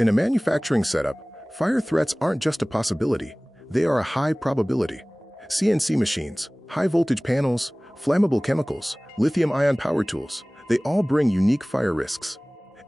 In a manufacturing setup, fire threats aren't just a possibility, they are a high probability. CNC machines, high-voltage panels, flammable chemicals, lithium-ion power tools, they all bring unique fire risks.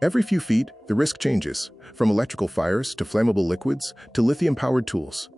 Every few feet, the risk changes, from electrical fires to flammable liquids to lithium-powered tools.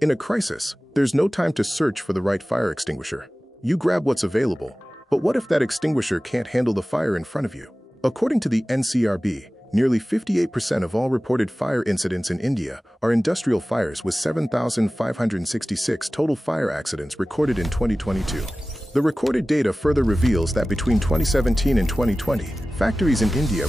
In a crisis, there's no time to search for the right fire extinguisher. You grab what's available, but what if that extinguisher can't handle the fire in front of you? According to the NCRB, nearly 58% of all reported fire incidents in India are industrial fires with 7,566 total fire accidents recorded in 2022. The recorded data further reveals that between 2017 and 2020, factories in India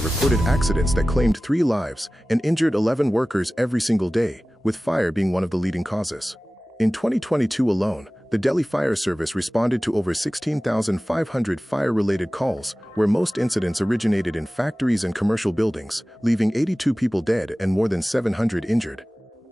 reported accidents that claimed three lives and injured 11 workers every single day, with fire being one of the leading causes. In 2022 alone, the Delhi Fire Service responded to over 16,500 fire-related calls, where most incidents originated in factories and commercial buildings, leaving 82 people dead and more than 700 injured.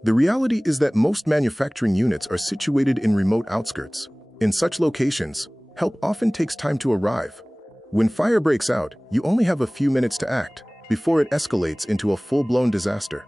The reality is that most manufacturing units are situated in remote outskirts. In such locations, help often takes time to arrive. When fire breaks out, you only have a few minutes to act before it escalates into a full-blown disaster.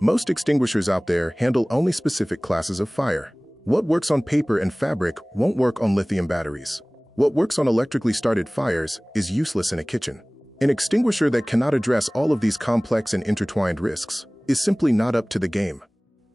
Most extinguishers out there handle only specific classes of fire. What works on paper and fabric won't work on lithium batteries. What works on electrically started fires is useless in a kitchen. An extinguisher that cannot address all of these complex and intertwined risks is simply not up to the game.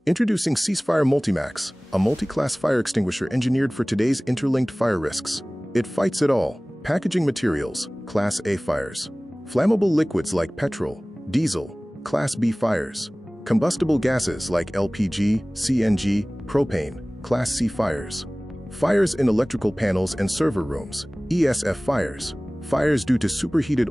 Introducing Ceasefire Multimax, a multi-class fire extinguisher engineered for today's interlinked fire risks. It fights it all. Packaging materials, Class A fires. Flammable liquids like petrol, diesel, Class B fires. Combustible gases like LPG, CNG, propane, Class C fires. Fires in electrical panels and server rooms, ESF fires. Fires due to superheated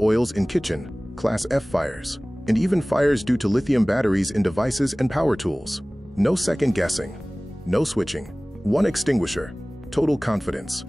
oils in kitchen, Class F fires. And even fires due to lithium batteries in devices and power tools. No second guessing. No switching. One extinguisher. Total confidence.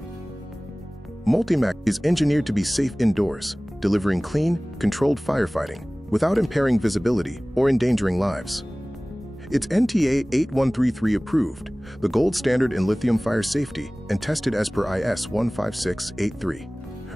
Multimax is engineered to be safe indoors, delivering clean, controlled firefighting without impairing visibility or endangering lives. It's NTA 8133 approved, the gold standard in lithium fire safety and tested as per IS 15683.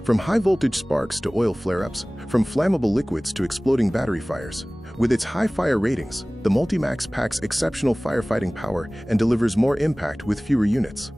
From high-voltage sparks to oil flare-ups, from flammable liquids to exploding battery fires, with its high fire ratings, the Multimax packs exceptional firefighting power and delivers more impact with fewer units.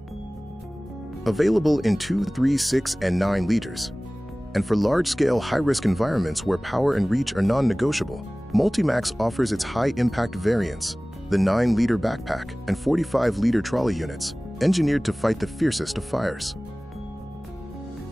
Available in 2, 3, 6, and 9 liters. And for large-scale, high-risk environments where power and reach are non-negotiable, Multimax offers its high-impact variants, the 9-liter backpack and 45-liter trolley units, engineered to fight the fiercest of fires.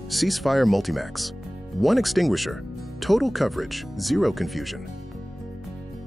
Ceasefire Multimax. One extinguisher, total coverage, zero confusion.